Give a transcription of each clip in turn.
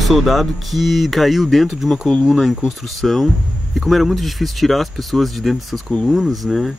soldado que caiu dentro de uma coluna em construção e como era muito difícil tirar as pessoas de dentro dessas colunas, né?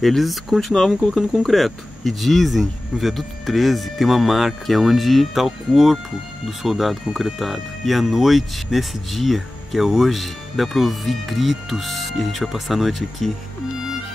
Eles continuavam colocando concreto. E dizem, no viaduto 13, tem uma marca que é onde está o corpo do soldado concretado. E à noite, nesse dia, que é hoje, dá para ouvir gritos. E a gente vai passar a noite aqui.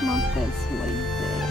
Uma péssima ideia.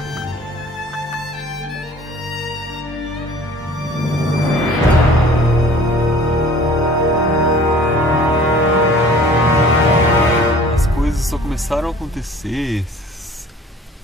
Coisas só começaram a acontecer,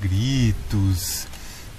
gritos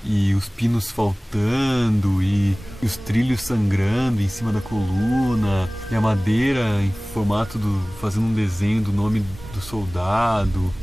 e os pinos faltando e os trilhos sangrando em cima da coluna e a madeira em formato do fazendo um desenho do nome do soldado.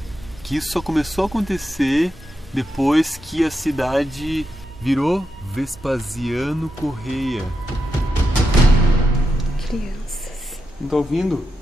Que isso só começou a acontecer depois que a cidade virou Vespasiano Correia. Crianças. Não tá ouvindo?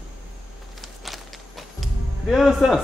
Crianças!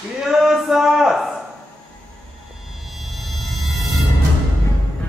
Crianças!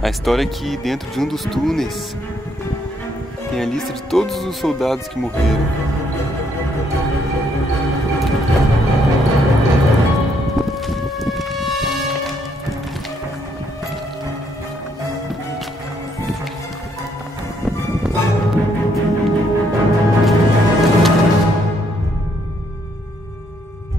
A história é que dentro de um dos túneis tem a lista de todos os soldados que morreram